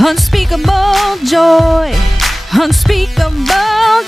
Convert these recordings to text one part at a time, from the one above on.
Unspeakable joy, unspeakable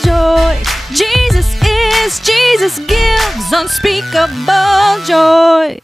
joy. Jesus is, Jesus gives unspeakable joy.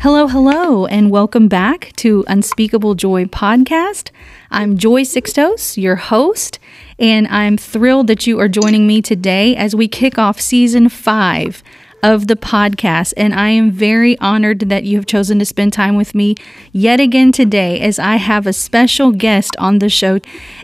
Hello, hello, and welcome back to Unspeakable Joy podcast. I'm Joy Sixtos, your host, and I'm thrilled that you are joining me today as we kick off season five of the podcast. And I am very honored that you have chosen to spend time with me yet again today as I have a special guest on the show.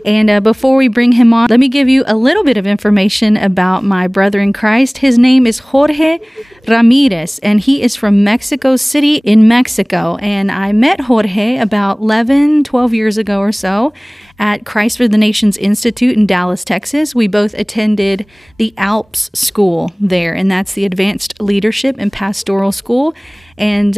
And uh, before we bring him on, let me give you a little bit of information about my brother in Christ. His name is Jorge Ramirez, and he is from Mexico City in Mexico. And I met Jorge about 11, 12 years ago or so at Christ for the Nations Institute in Dallas, Texas. We both attended the ALPS school there, and that's the Advanced Leadership and Pastoral School. And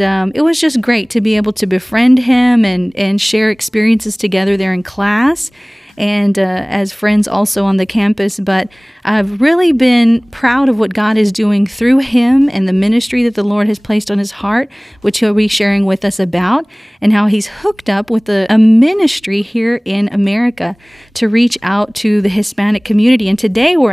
um, it was just great to be able to befriend him and, and share experiences together there in class and uh, as friends also on the campus. But I've really been proud of what God is doing through him and the ministry that the Lord has placed on his heart, which he'll be sharing with us about, and how he's hooked up with a, a ministry here in America to reach out to the Hispanic community. And today we're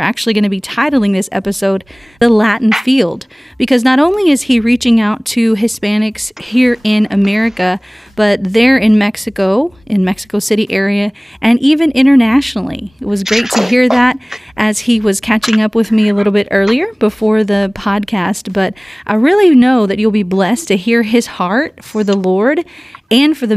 actually going to be titling this episode The Latin Field, because not only is he reaching out to Hispanics here in America, but there in Mexico, in Mexico City area, and even internationally. It was great to hear that as he was catching up with me a little bit earlier before the podcast. But I really know that you'll be blessed to hear his heart for the Lord and for the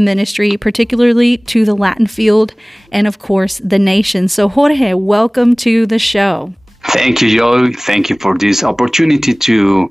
ministry, particularly to the Latin field and, of course, the nation. So, Jorge, welcome to the show. Thank you, Joe. Thank you for this opportunity to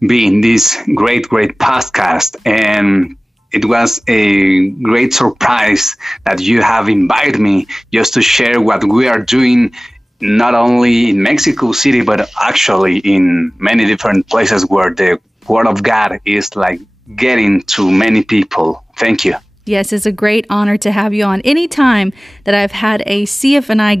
be in this great, great podcast. And it was a great surprise that you have invited me just to share what we are doing not only in Mexico City but actually in many different places where the word of God is like getting to many people. Thank you. Yes, it's a great honor to have you on. Anytime that I've had a CFNI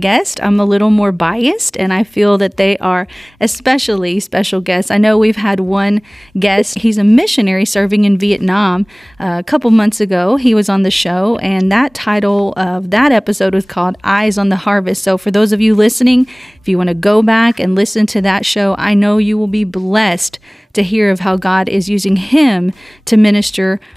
guest, I'm a little more biased, and I feel that they are especially special guests. I know we've had one guest, he's a missionary serving in Vietnam. Uh, a couple months ago, he was on the show, and that title of that episode was called Eyes on the Harvest. So, for those of you listening, if you want to go back and listen to that show, I know you will be blessed to hear of how God is using him to minister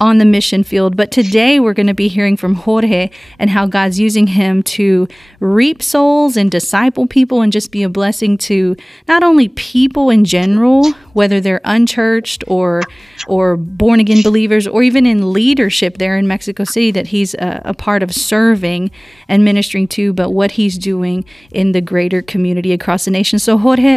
on the mission field. But today we're going to be hearing from Jorge and how God's using him to reap souls and disciple people and just be a blessing to not only people in general, whether they're unchurched or or born again believers or even in leadership there in Mexico City that he's a, a part of serving and ministering to, but what he's doing in the greater community across the nation. So Jorge,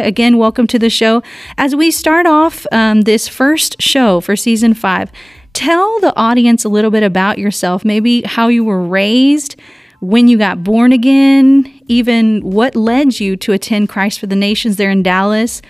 again, welcome to the show. As we start off um, this first show for season five, tell the audience a little bit about yourself, maybe how you were raised, when you got born again, even what led you to attend Christ for the Nations there in Dallas.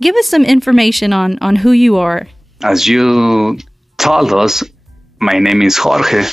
Give us some information on, on who you are. As you told us, my name is Jorge,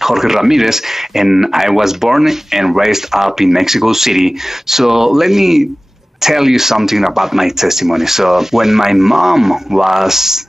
Jorge Ramirez, and I was born and raised up in Mexico City. So let me tell you something about my testimony. So when my mom was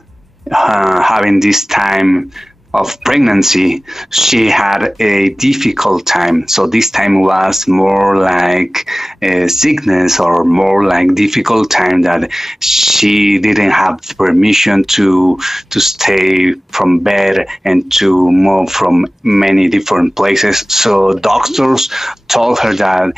uh, having this time of pregnancy, she had a difficult time. So this time was more like a sickness or more like difficult time that she didn't have permission to to stay from bed and to move from many different places. So doctors told her that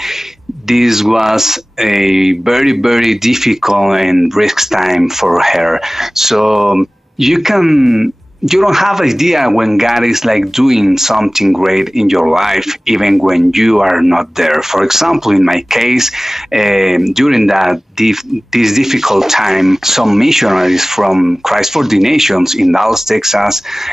this was a very very difficult and risk time for her. So you can you don't have idea when God is like doing something great in your life, even when you are not there. For example, in my case, um, during that dif- this difficult time, some missionaries from Christ for the Nations in Dallas, Texas,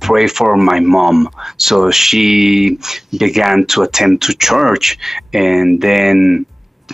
pray for my mom. So she began to attend to church, and then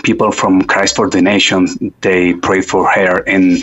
people from Christ for the Nations they pray for her and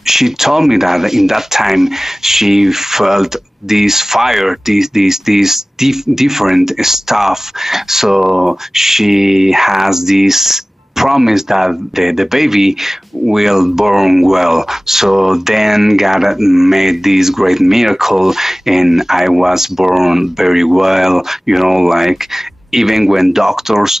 she told me that in that time she felt this fire, this this this dif- different stuff. So she has this promise that the, the baby will born well. So then God made this great miracle and I was born very well, you know, like even when doctors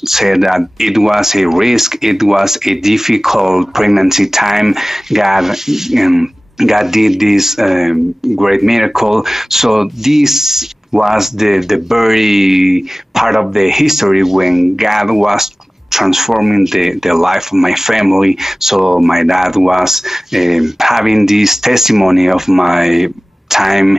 said that it was a risk, it was a difficult pregnancy time, God um, God did this um, great miracle. So this was the the very part of the history when God was transforming the, the life of my family. So my dad was um, having this testimony of my time.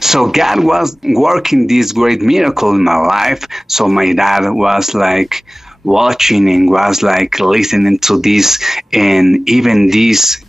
So God was working this great miracle in my life. So my dad was like watching and was like listening to this and even this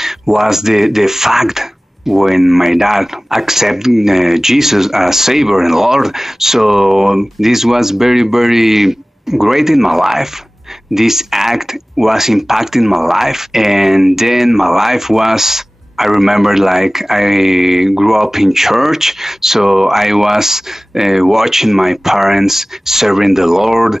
was the, the fact when my dad accepted uh, Jesus as Savior and Lord. So this was very, very great in my life. This act was impacting my life, and then my life was I remember like I grew up in church, so I was uh, watching my parents serving the Lord.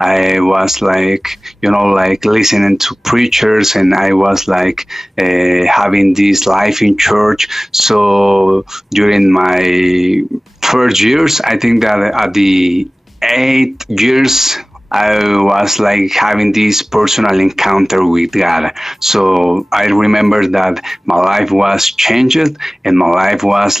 I was like, you know, like listening to preachers, and I was like uh, having this life in church. So during my first years, I think that at the eight years I was like having this personal encounter with God. So I remember that my life was changed and my life was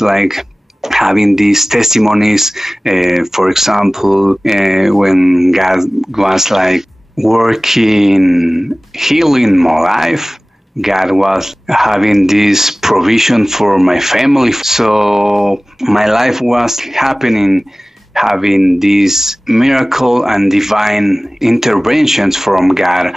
like having these testimonies. Uh, for example, uh, when God was like working, healing my life. God was having this provision for my family. So my life was happening having these miracle and divine interventions from God.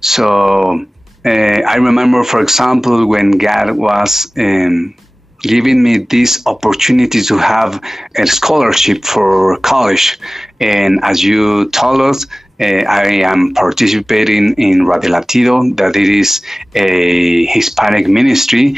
So uh, I remember, for example, when God was um, giving me this opportunity to have a scholarship for college. And as you told us, uh, I am participating in Radio Latido, that it is a Hispanic ministry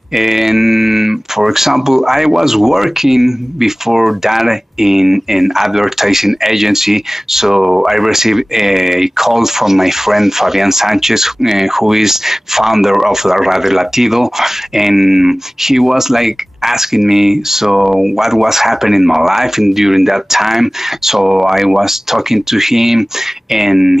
and for example, I was working before that in an advertising agency. So I received a call from my friend Fabian Sanchez, uh, who is founder of La Radio Latido. And he was like, asking me so what was happening in my life and during that time? So i was talking to him and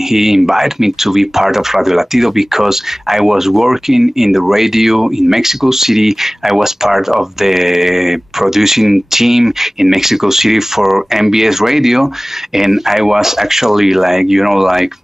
he invited me to be part of radio latido because i was working in the radio in mexico city. I was part of the producing team in mexico city for MVS radio and i was actually like you know like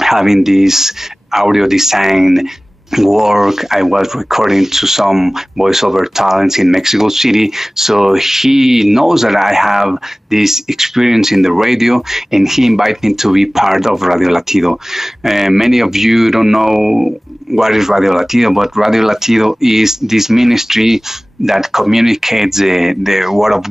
having this audio design work. I was recording to some voiceover talents in Mexico City. So he knows that I have this experience in the radio and he invited me to be part of Radio Latido. Uh, many of you don't know what is Radio Latido, but Radio Latido is this ministry that communicates the, the word of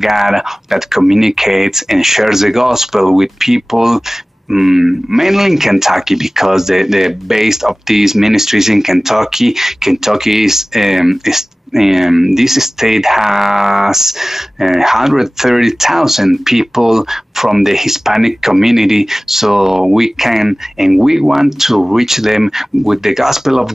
God, that communicates and shares the gospel with people um, mainly in Kentucky because the, the base of these ministries in Kentucky. Kentucky is, um, is um, this state has uh, 130,000 people from the Hispanic community. So we can and we want to reach them with the gospel of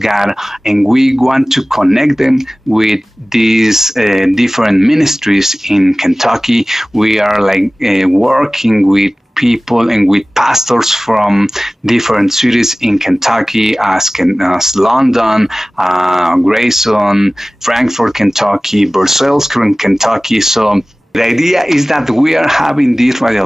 God, and we want to connect them with these uh, different ministries in Kentucky. We are like uh, working with people and with pastors from different cities in Kentucky, as, as London, uh, Grayson, Frankfort, Kentucky, Brussels, Kentucky. So the idea is that we are having this Radio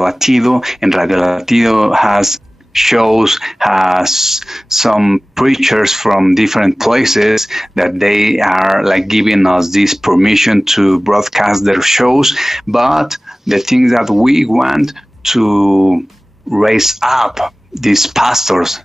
Latido, and Radio Latido has shows has some preachers from different places that they are like giving us this permission to broadcast their shows but the thing that we want to raise up these pastors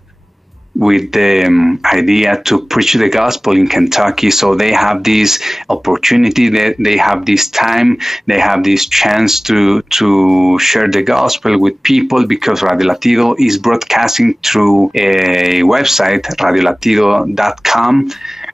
with the um, idea to preach the gospel in Kentucky. So they have this opportunity, they, they have this time, they have this chance to to share the gospel with people because Radio Latido is broadcasting through a website, radiolatido.com.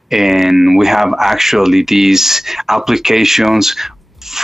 And we have actually these applications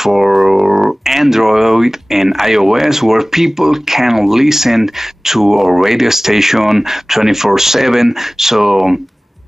for Android and iOS where people can listen to our radio station 24 7. So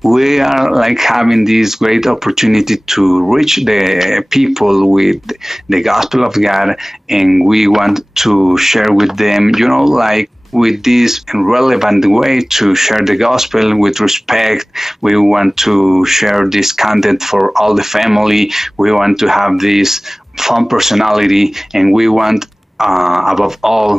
we are like having this great opportunity to reach the people with the gospel of God and we want to share with them, you know, like with this relevant way to share the gospel with respect. We want to share this content for all the family. We want to have this fun personality and we want uh, above all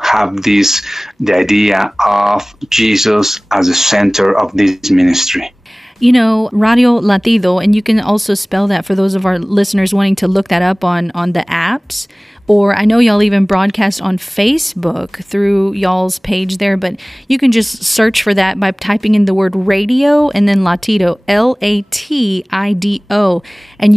have this the idea of jesus as the center of this ministry. You know, Radio Latido, and you can also spell that for those of our listeners wanting to look that up on on the apps or I know y'all even broadcast on Facebook through y'all's page there, but you can just search for that by typing in the word radio and then Latido, L A T I D O, and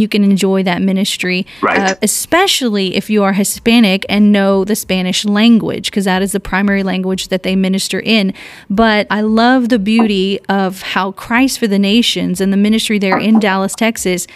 you can enjoy that ministry, right. uh, especially if you are Hispanic and know the Spanish language, because that is the primary language that they minister in. But I love the beauty of how Christ for the Nations and the ministry there in Dallas, Texas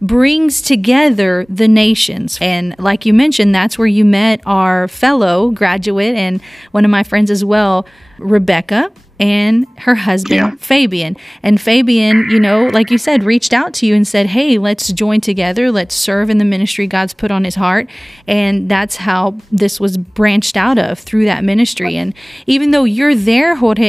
brings together the nations. And like you mentioned, that's where you met our fellow graduate and one of my friends as well, Rebecca and her husband yeah. Fabian. And Fabian, you know, like you said, reached out to you and said, "Hey, let's join together. Let's serve in the ministry God's put on his heart." And that's how this was branched out of through that ministry. And even though you're there, Jorge,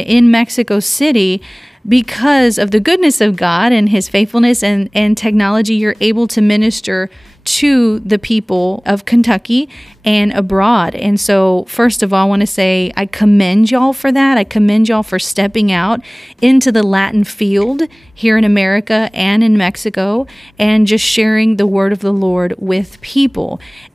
in Mexico City, because of the goodness of God and his faithfulness and, and technology, you're able to minister to the people of Kentucky and abroad. And so, first of all, I want to say I commend y'all for that. I commend y'all for stepping out into the Latin field here in America and in Mexico and just sharing the word of the Lord with people.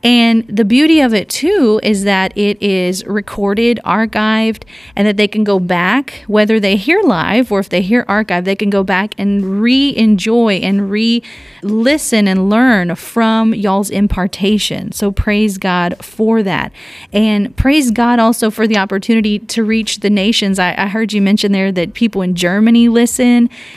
And the beauty of it, too, is that it is recorded, archived, and that they can go back, whether they hear live or if they hear archive, they can go back and re enjoy and re listen and learn from from y'all's impartation. So praise God for that. And praise God also for the opportunity to reach the nations. I, I heard you mention there that people in Germany listen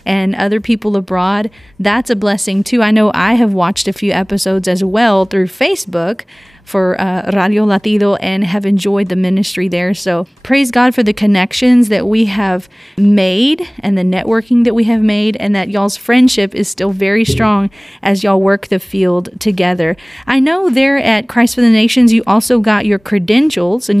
and other people abroad. That's a blessing too. I know I have watched a few episodes as well through Facebook for uh, Radio Latido and have enjoyed the ministry there. So praise God for the connections that we have made and the networking that we have made, and that y'all's friendship is still very strong as y'all work the field together. I know there at Christ for the Nations, you also got your credentials and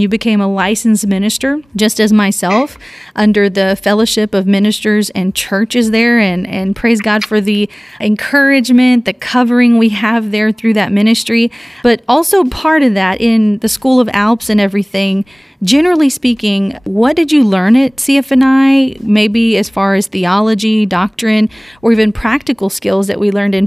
you became a licensed minister, just as myself, under the Fellowship of Ministers and Churches there. And, and praise God for the encouragement, the covering we have there through that ministry, but also part of that in the School of Alps and everything generally speaking, what did you learn at CFNI? Maybe as far as theology, doctrine, or even practical skills that we learned in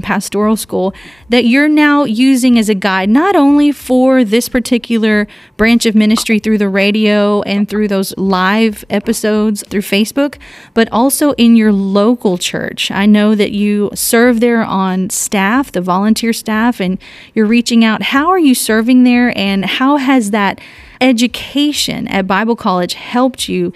pastoral school that you're now using as a guide, not only for this particular branch of ministry through the radio and through those live episodes through Facebook, but also in your local church. I know that you serve there on staff, the volunteer staff, and you're reaching out. How are you serving there, and how has that education at Bible College helped you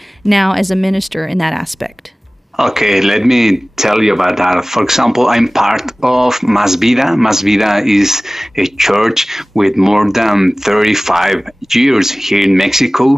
now as a minister in that aspect? Okay, let me tell you about that. For example, I'm part of Mas Vida. Mas Vida is a church with more than 35 years here in Mexico.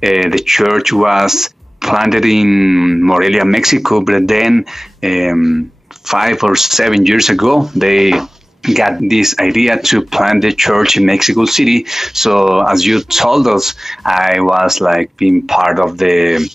Uh, the church was planted in Morelia, Mexico, but then um, five or seven years ago, they got this idea to plant the church in Mexico City. So as you told us, I was like being part of the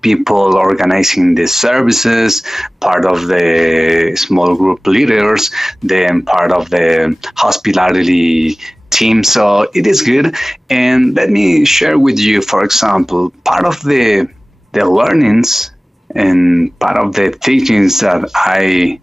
people organizing the services, part of the small group leaders, then part of the hospitality team. So it is good. And let me share with you, for example, part of the the learnings and part of the teachings that I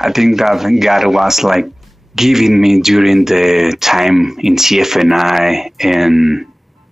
I think that God was like giving me during the time in CFNI and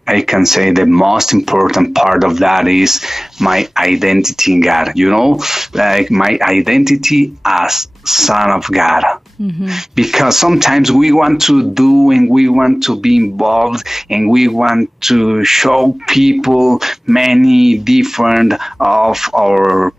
I can say the most important part of that is my identity in God, you know, like my identity as son of God. Mm-hmm. Because sometimes we want to do and we want to be involved and we want to show people many different of our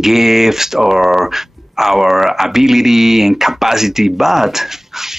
gifts or our ability and capacity, but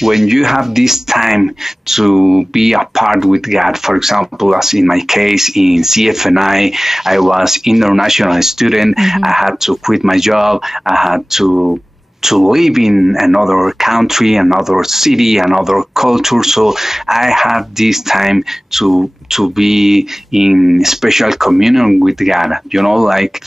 when you have this time to be apart with God, for example, as in my case in CFNI, I was international student. Mm-hmm. I had to quit my job. I had to to live in another country, another city, another culture. So I had this time to to be in special communion with God. You know, like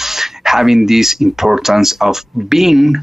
having this importance of being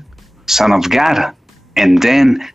son of God, and then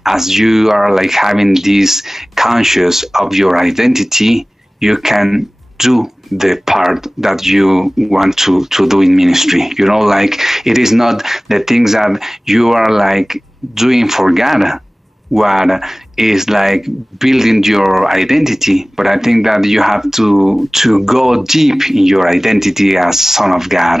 as you are like having this conscious of your identity, you can do the part that you want to to do in ministry. You know like it is not the things that you are like doing for god what is like building your identity but i think that you have to to go deep in your identity as son of god.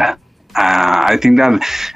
Uh, i think that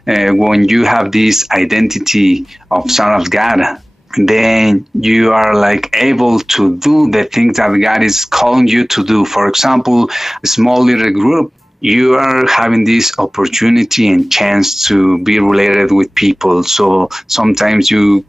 uh, when you have this identity of son of god then you are like able to do the things that God is calling you to do. For example, a small little group, you are having this opportunity and chance to be related with people. So sometimes you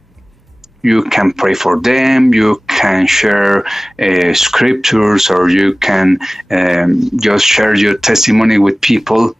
you can pray for them, you can share uh, scriptures, or you can um, just share your testimony with people.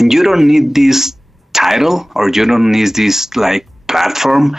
And you don't need this title or you don't need this like platform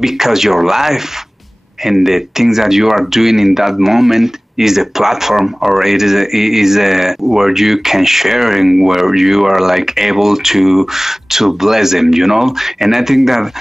because your life and the things that you are doing in that moment is the platform or it is a, it is a, where you can share and where you are like able to to bless them you know? And i think that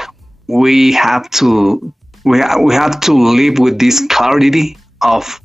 we have to we, we have to live with this clarity of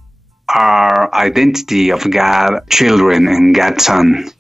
our identity of god children and god's son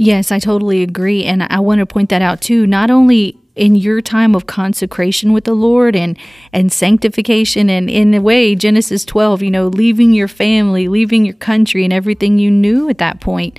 yes i totally agree and i want to point that out too. Not only in your time of consecration with the Lord and and sanctification and in a way Genesis 12 you know leaving your family leaving your country and everything you knew at that point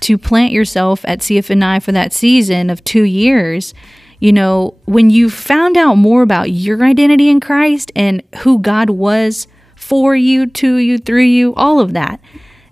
to plant yourself at CFNI for that season of 2 years you know when you found out more about your identity in Christ and who God was for you to you through you all of that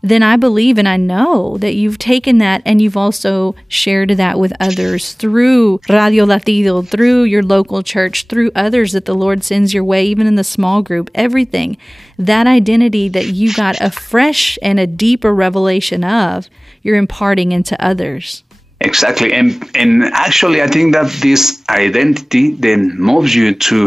then I believe and I know that you've taken that and you've also shared that with others through Radio Latido, through your local church, through others that the Lord sends your way, even in the small group, everything. That identity that you got a fresh and a deeper revelation of, you're imparting into others. Exactly. And and actually I think that this identity then moves you to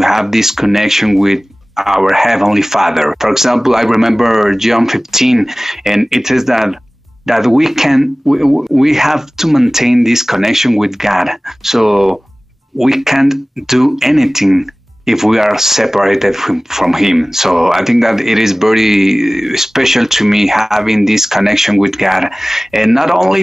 have this connection with our Heavenly Father. For example, I remember John 15, and it says that that we can we, we have to maintain this connection with God. So we can't do anything if we are separated from, from him. So I think that it is very special to me having this connection with God. And not only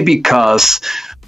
because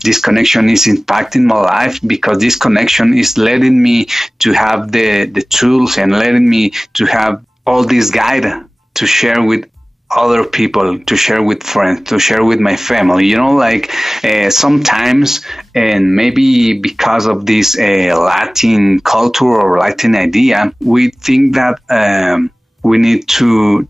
this connection is impacting my life because this connection is letting me to have the, the tools and letting me to have all this guide to share with other people to share with friends to share with my family you know like uh, sometimes and maybe because of this uh, latin culture or latin idea we think that um, we need to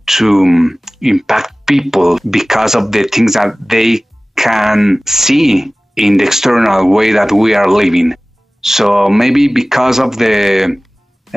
to impact people because of the things that they can see in the external way that we are living. So maybe because of the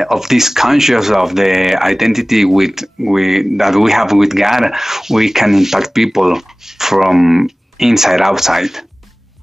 of this conscious of the identity with, with that we have with God, we can impact people from inside outside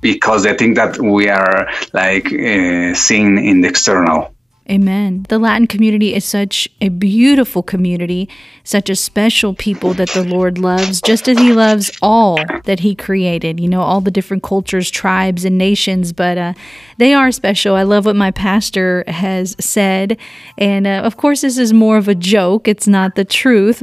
because they think that we are like uh, seen in the external. Amen. The Latin community is such a beautiful community, such a special people that the Lord loves, just as He loves all that He created. You know, all the different cultures, tribes, and nations, but uh, they are special. I love what my pastor has said. And uh, of course, this is more of a joke, it's not the truth,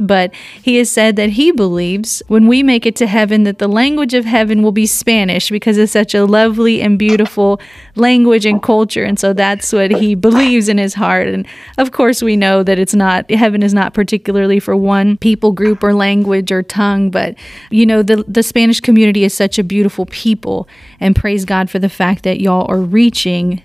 but he has said that he believes when we make it to heaven that the language of heaven will be Spanish because it's such a lovely and beautiful language and culture. And so that's what he believes in his heart. And of course, we know that it's not, heaven is not particularly for one people group or language or tongue, but you know, the, the Spanish community is such a beautiful people. And praise God for the fact that y'all are reaching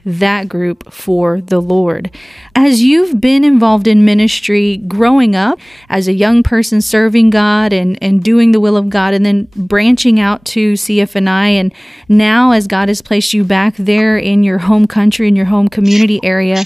that group for the Lord. As you've been involved in ministry growing up as a young person serving God and, and doing the will of God, and then branching out to CFNI, and now as God has placed you back there in your home country, in your home community area,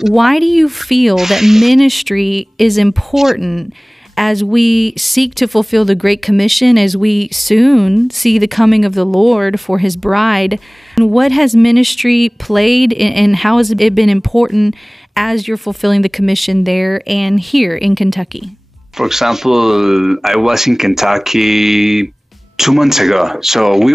Why do you feel that ministry is important as we seek to fulfill the Great Commission, as we soon see the coming of the Lord for his bride? And what has ministry played and how has it been important as you're fulfilling the commission there and here in Kentucky? For example, I was in Kentucky two months ago. So we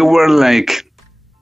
were like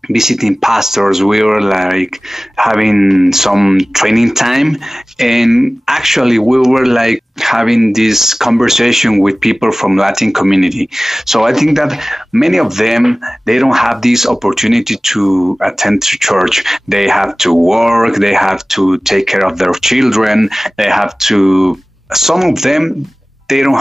visiting pastors we were like having some training time. And actually we were like having this conversation with people from latin community. So i think that many of them they don't have this opportunity to attend to church. They have to work. They have to take care of their children. They have to some of them they don't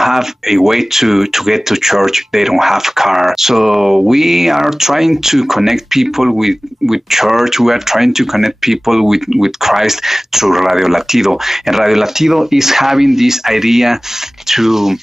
have a way to, to get to church. They don't have car. So we are trying to connect people with, with church. We are trying to connect people with, with Christ through Radio Latido. And Radio Latido is having this idea to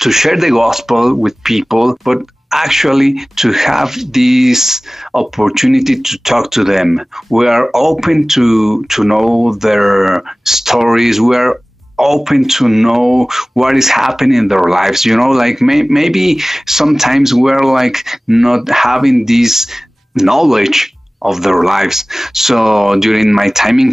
to share the gospel with people, but actually to have this opportunity to talk to them. We are open to to know their stories. We are open to know what is happening in their lives you know like may, maybe sometimes we're like not having this knowledge of their lives. So during my time in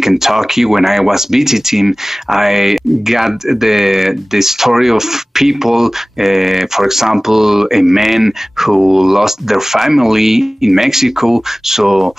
Kentucky, when I was visiting, I got the the story of people. Uh, for example, a man who lost their family in Mexico. So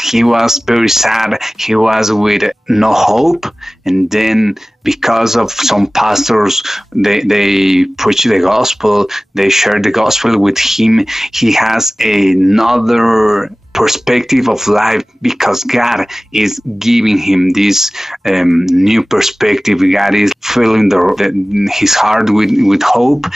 he was very sad. He was with no hope, and then because of some pastors, they they preach the gospel. They share the gospel with him. He has another perspective of life because God is giving him this um, new perspective. God is filling the, the, his heart with, with hope.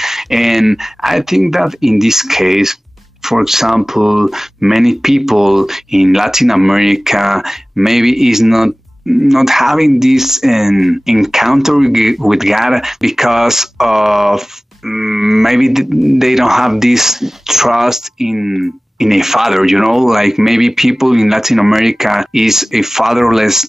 And I think that in this case, for example, many people in Latin America maybe is not not having this um, encounter with God because of mm, maybe they don't have this trust in in a father you know like maybe people in latin america is a fatherless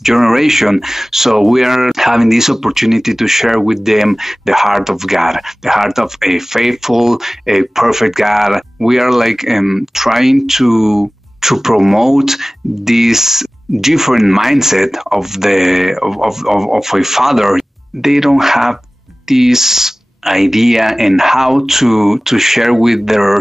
generation. So we are having this opportunity to share with them the heart of god the heart of a faithful a perfect god. We are like um, trying to to promote this different mindset of the of, of, of a father. They don't have this idea and how to to share with their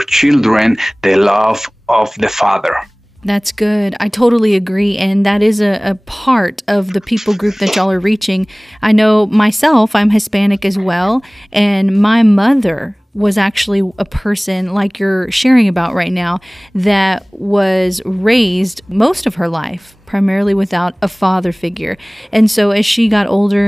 children the love of the Father. That's good. I totally agree. And that is a, a, part of the people group that y'all are reaching. I know myself, I'm Hispanic as well. And my mother was actually a person like you're sharing about right now that was raised most of her life primarily without a father figure. And so as she got older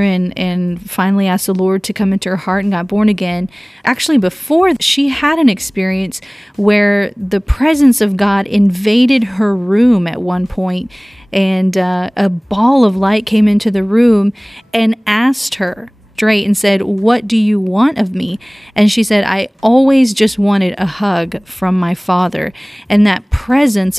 and and finally asked the Lord to come into her heart and got born again, actually before she had an experience where the presence of God invaded her room at one point and uh, a ball of light came into the room and asked her straight and said, What do you want of me? And she said, I always just wanted a hug from my father. And that presence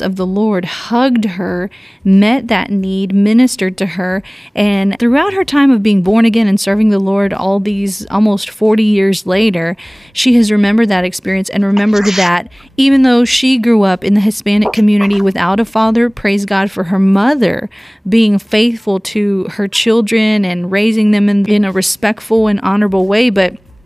of the Lord hugged her, met that need, ministered to her. And throughout her time of being born again and serving the Lord, all these almost 40 years later, she has remembered that experience and remembered that even though she grew up in the Hispanic community without a father, praise God for her mother being faithful to her children and raising them in, in a respect respectful and honorable way, but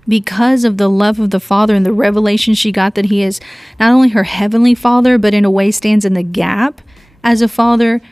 because of the love of the Father and the revelation she got that He is not only her heavenly Father, but in a way stands in the gap as a Father,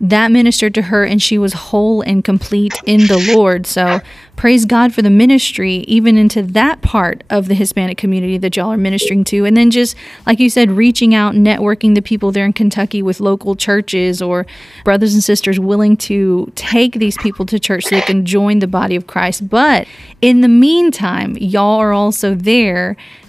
that ministered to her and she was whole and complete in the Lord. So praise God for the ministry, even into that part of the Hispanic community that y'all are ministering to. And then just, like you said, reaching out, networking the people there in Kentucky with local churches or brothers and sisters willing to take these people to church so they can join the body of Christ. But in the meantime, y'all are also there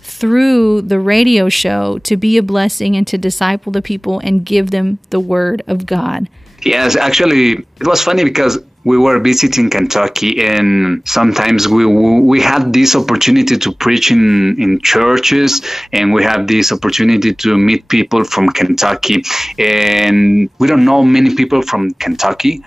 through the radio show to be a blessing and to disciple the people and give them the word of God. Yes, actually, it was funny because we were visiting Kentucky, and sometimes we we had this opportunity to preach in in churches, and we have this opportunity to meet people from Kentucky, and we don't know many people from Kentucky,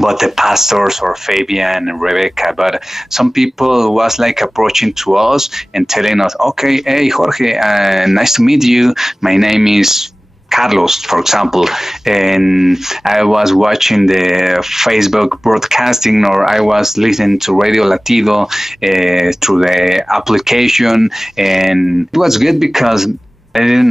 but the pastors or Fabian and Rebecca, but some people was like approaching to us and telling us, okay, hey Jorge, uh, nice to meet you. My name is Carlos, for example, and I was watching the Facebook broadcasting or I was listening to Radio Latido uh, through the application, and it was good because I didn't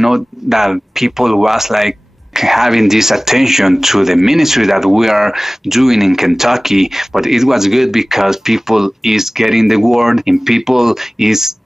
know that people was like having this attention to the ministry that we are doing in Kentucky, but it was good because people is getting the word and people is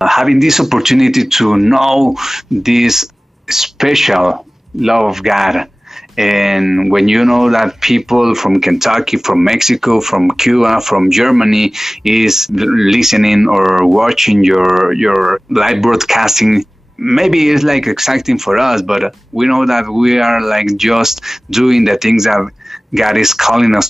having this opportunity to know this special love of God. And when you know that people from Kentucky, from Mexico, from Cuba, from Germany is listening or watching your your live broadcasting, maybe it's like exciting for us, but we know that we are like just doing the things that God is calling us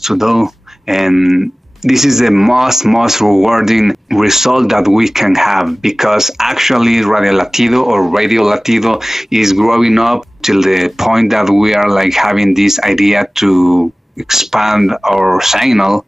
to do. And this is the most, most rewarding result that we can have because actually Radio Latido or Radio Latido is growing up till the point that we are like having this idea to expand our signal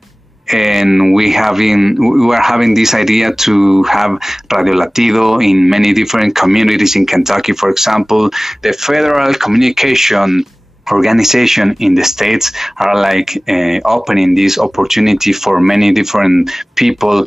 and we having we were having this idea to have Radio Latido in many different communities in Kentucky, for example. The federal communication organization in the states are like uh, opening this opportunity for many different people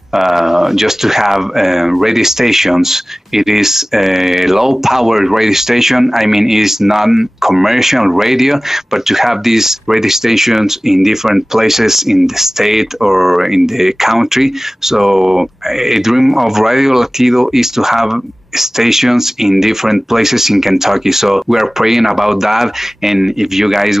uh, just to have uh, radio stations. It is a low powered radio station. I mean, it's non commercial radio, but to have these radio stations in different places in the state or in the country. So, a dream of Radio Latido is to have stations in different places in Kentucky. So we are praying about that. And if you guys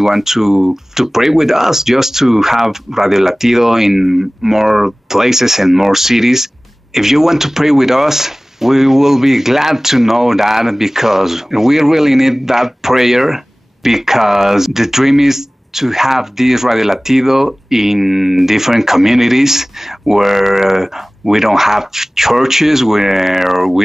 want to to pray with us, just to have Radio Latido in more places and more cities, if you want to pray with us, we will be glad to know that because we really need that prayer because the dream is to have this Radio Latido in different communities where we don't have churches, where we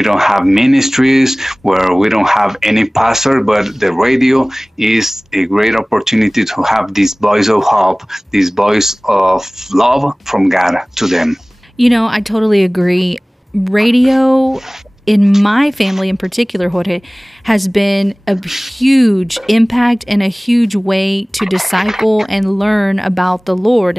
don't have ministries, where we don't have any pastor, but the radio is a great opportunity to have this voice of hope, this voice of love from God to them. You know, I totally agree. Radio in my family in particular, Jorge, has been a huge impact and a huge way to disciple and learn about the Lord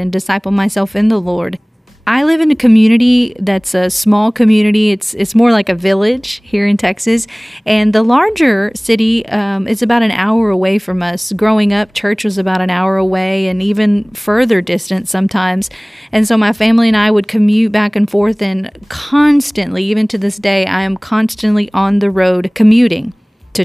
and disciple myself in the Lord. I live in a community that's a small community. It's it's more like a village here in Texas, and the larger city um, is about an hour away from us. Growing up, church was about an hour away, and even further distance sometimes. And so my family and I would commute back and forth, and constantly, even to this day, I am constantly on the road commuting to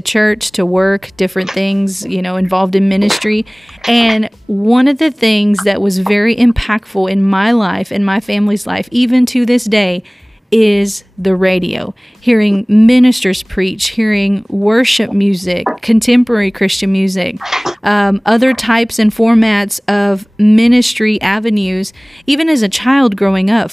church, to work, different things, you know, involved in ministry. And one of the things that was very impactful in my life, in my family's life, even to this day, is the radio, hearing ministers preach, hearing worship music, contemporary Christian music, um, other types and formats of ministry avenues. Even as a child growing up,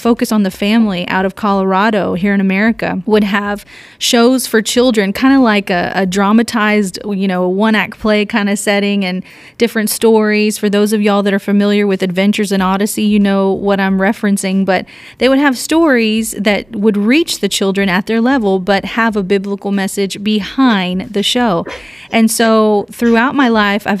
Focus on the Family out of Colorado here in America would have shows for children, kind of like a, a dramatized, you know, one act play kind of setting and different stories. For those of y'all that are familiar with Adventures in Odyssey, you know what I'm referencing, but they would have stories that would reach the children at their level, but have a biblical message behind the show. And so throughout my life, I've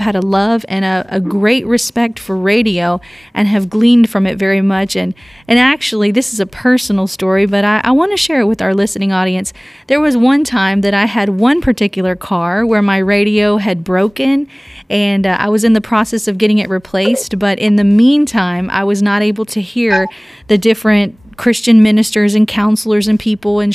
had a love and a, a great respect for radio and have gleaned from it very much. And, and actually, this is a personal story, but I, I want to share it with our listening audience. There was one time that I had one particular car where my radio had broken and uh, I was in the process of getting it replaced. But in the meantime, I was not able to hear the different Christian ministers and counselors and people and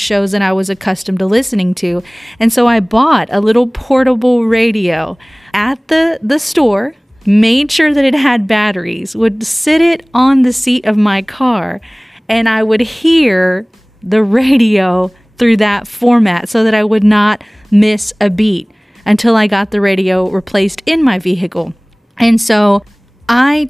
shows that I was accustomed to listening to. And so I bought a little portable radio at the, the store, made sure that it had batteries, would sit it on the seat of my car, and I would hear the radio through that format so that I would not miss a beat until I got the radio replaced in my vehicle. And so I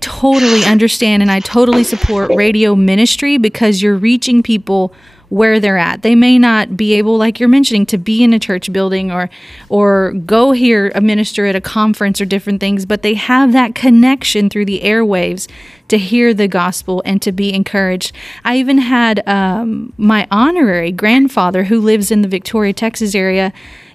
totally understand and I totally support radio ministry because you're reaching people where they're at. They may not be able, like you're mentioning, to be in a church building or or go hear a minister at a conference or different things, but they have that connection through the airwaves to hear the gospel and to be encouraged. I even had um, my honorary grandfather who lives in the Victoria, Texas area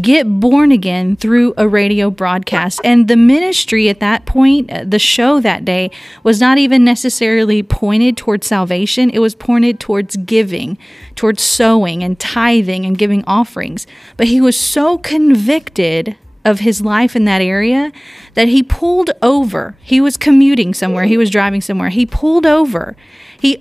get born again through a radio broadcast. And the ministry at that point, uh, the show that day, was not even necessarily pointed towards salvation, it was pointed towards giving, towards sowing and tithing and giving offerings. But he was so convicted of his life in that area that he pulled over. He was commuting somewhere, he was driving somewhere. He pulled over. He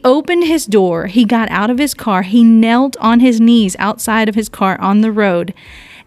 opened his door, he got out of his car, he knelt on his knees outside of his car on the road,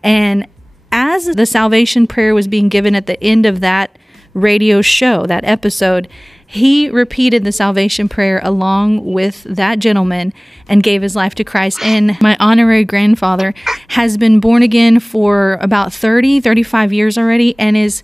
and as the salvation prayer was being given at the end of that radio show, that episode, he repeated the salvation prayer along with that gentleman and gave his life to Christ. And my honorary grandfather has been born again for about 30, 35 years already and is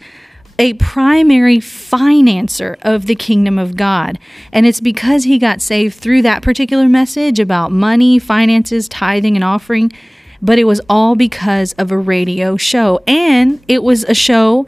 a primary financer of the kingdom of God. And it's because he got saved through that particular message about money, finances, tithing, and offering but it was all because of a radio show. And it was a show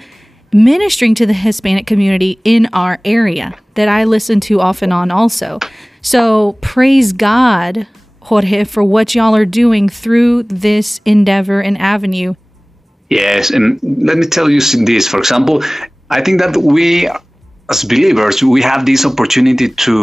ministering to the Hispanic community in our area that I listen to off and on also. So praise God, Jorge, for what y'all are doing through this endeavor and avenue. Yes, and let me tell you this. For example, I think that we as believers, we have this opportunity to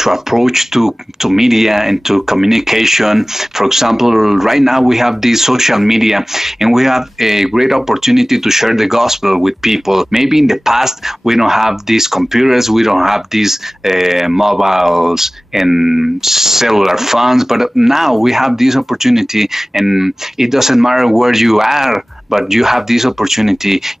to approach to to media and to communication. For example, right now we have this social media, and we have a great opportunity to share the gospel with people. Maybe in the past we don't have these computers, we don't have these uh, mobiles and cellular phones, but now we have this opportunity, and it doesn't matter where you are but you have this opportunity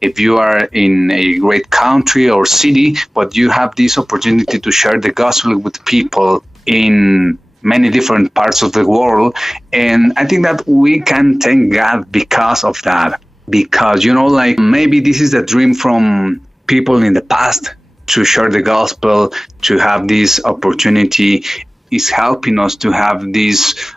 if you are in a great country or city but you have this opportunity to share the gospel with people in many different parts of the world and i think that we can thank god because of that. Because you know like maybe this is a dream from people in the past to share the gospel to have this opportunity. Is helping us to have this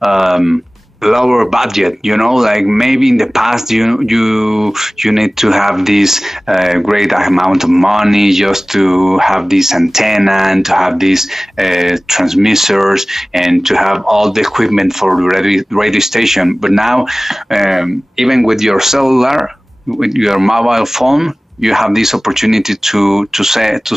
um, lower budget you know like maybe in the past you you you need to have this uh, great amount of money just to have this antenna and to have these uh, transmitters and to have all the equipment for the radio, radio station. But now um, even with your cellular with your mobile phone you have this opportunity to to say to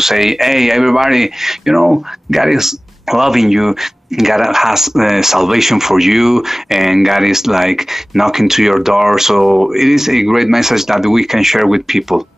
say hey everybody you know is loving you God has uh, salvation for you, and God is like knocking to your door. So it is a great message that we can share with people.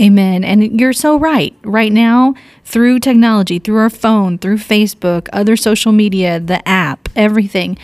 Amen. And you're so right. Right now, through technology, through our phone, through Facebook, other social media, the app, everything,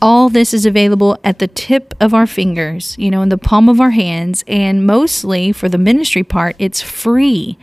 all this is available at the tip of our fingers, you know, in the palm of our hands. And mostly for the ministry part, it's free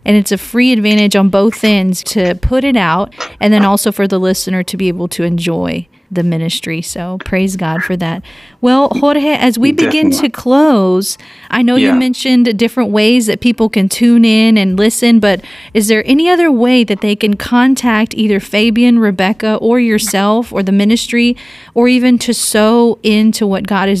and it's a free advantage on both ends to put it out and then also for the listener to be able to enjoy the ministry. So praise God for that. Well, Jorge, as we begin to close, I know yeah. you mentioned different ways that people can tune in and listen, but is there any other way that they can contact either Fabian, Rebecca, or yourself or the ministry, or even to sow into what God is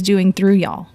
doing through y'all?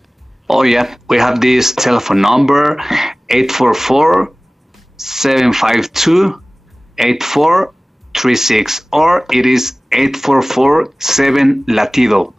Oh, yeah. We have this telephone number 844 752 8436 or it is 8447 latido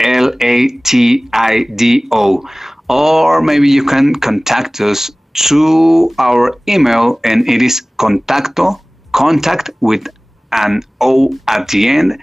L A T I D O or maybe you can contact us to our email and it is contacto contact with an O at the end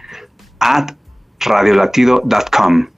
at radiolatido.com.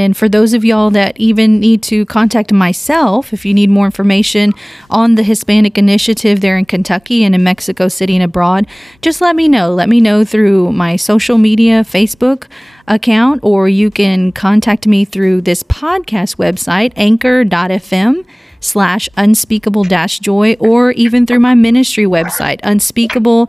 And for those of y'all that even need to contact myself, if you need more information on the Hispanic Initiative there in Kentucky and in Mexico City and abroad, just let me know. Let me know through my social media, Facebook account, or you can contact me through this podcast website, anchor.fm slash unspeakable dash joy or even through my ministry website unspeakable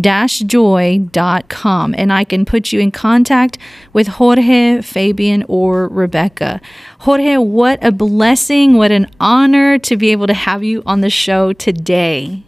dash joy.com and i can put you in contact with jorge fabian or rebecca. Jorge what a blessing what an honor to be able to have you on the show today.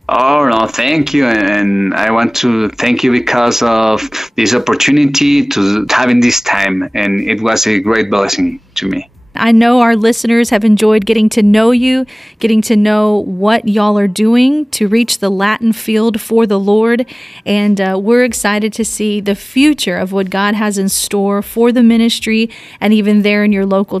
Oh no, thank you, and I want to thank you because of this opportunity to having this time, and it was a great blessing to me. I know our listeners have enjoyed getting to know you, getting to know what y'all are doing to reach the Latin field for the Lord. And uh, we're excited to see the future of what God has in store for the ministry and even there in your local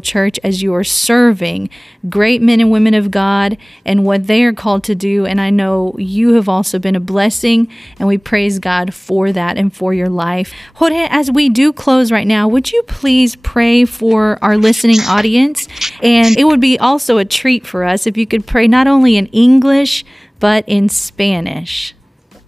church as you are serving great men and women of God and what they are called to do. And I know you have also been a blessing, and we praise God for that and for your life. Jorge, as we do close right now, would you please pray for our listening audience? Audience. And it would be also a treat for us if you could pray not only in English, but in Spanish.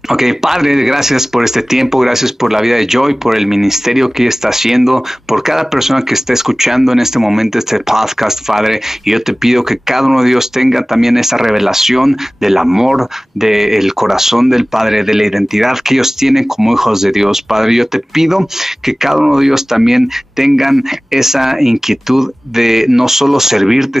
Ok, Padre, gracias por este tiempo, gracias por la vida de Joy, por el ministerio que está haciendo, por cada persona que está escuchando en este momento este podcast, Padre. Y yo te pido que cada uno de ellos tenga también esa revelación del amor, del corazón del Padre, de la identidad que ellos tienen como hijos de Dios, Padre. Yo te pido que cada uno de ellos también tengan esa inquietud de no solo servirte,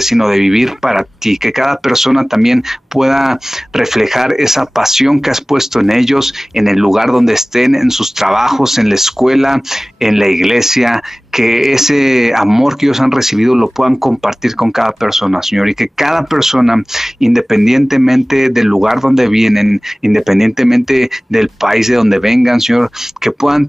sino de vivir para ti, que cada persona también pueda reflejar esa pasión que has puesto en ellos, en el lugar donde estén, en sus trabajos, en la escuela, en la iglesia, que ese amor que ellos han recibido lo puedan compartir con cada persona, Señor, y que cada persona, independientemente del lugar donde vienen, independientemente del país de donde vengan, Señor, que puedan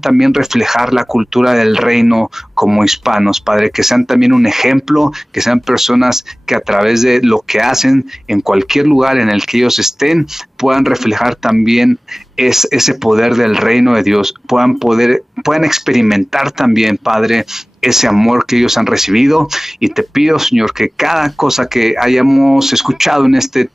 también reflejar la cultura del reino como hispanos, Padre, que sean también un ejemplo, que sean personas que a través de lo que hacen en cualquier lugar en el que ellos estén, puedan reflejar también es ese poder del reino de Dios, puedan poder, puedan experimentar también, Padre, ese amor que ellos han recibido y te pido, Señor, que cada cosa que hayamos escuchado en este,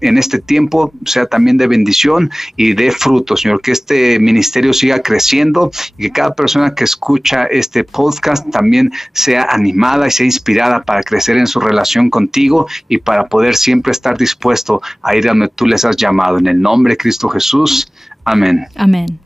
en este tiempo sea también de bendición y de fruto, Señor, que este ministerio siga creciendo y que cada persona que escucha este podcast también sea animada y sea inspirada para crecer en su relación contigo y para poder siempre estar dispuesto a ir a donde tú les has llamado. En el nombre de Cristo Jesús. Amén. Amén.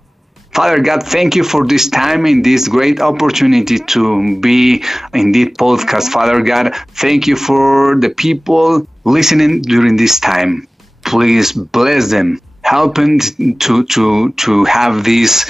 Father God, thank you for this time and this great opportunity to be in this podcast. Father God, thank you for the people listening during this time. Please bless them. Help them to, to, to have this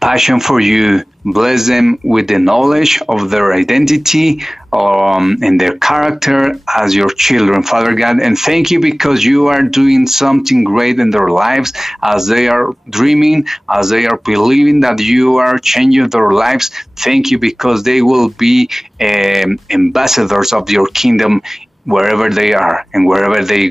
passion for you. Bless them with the knowledge of their identity um, and their character as your children, Father God. And thank you because you are doing something great in their lives as they are dreaming, as they are believing that you are changing their lives. Thank you because they will be um, ambassadors of your kingdom wherever they are and wherever they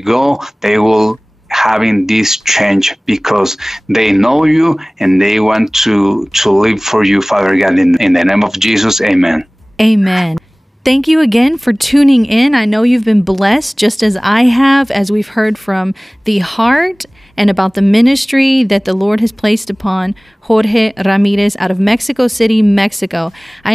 go, they will having this change because they know you and they want to to live for you father god in, in the name of jesus. Amen. Amen. Thank you again for tuning in. I know you've been blessed just as I have, as we've heard from the heart and about the ministry that the Lord has placed upon Jorge Ramirez out of Mexico City, Mexico. I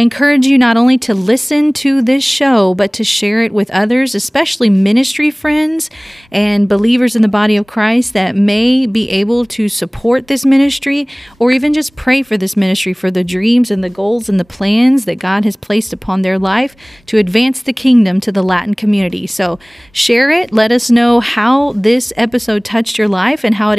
encourage you not only to listen to this show, but to share it with others, especially ministry friends and believers in the body of Christ that may be able to support this ministry or even just pray for this ministry for the dreams and the goals and the plans that God has placed upon their life to advance the kingdom to the Latin community. So share it. Let us know how this episode touched your life and how it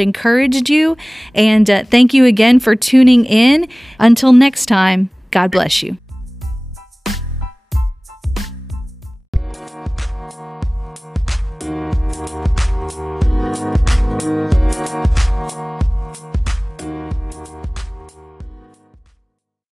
encouraged you. And uh, thank you again for tuning in. Until next time, God bless you.